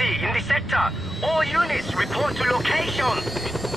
in the sector. All units report to location.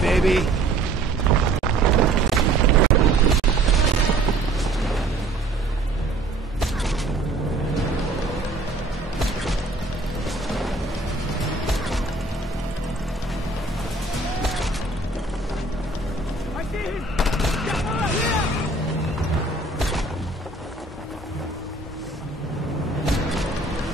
Baby.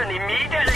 是你迷恋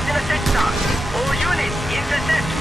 Charge in a sector. All units, intercept.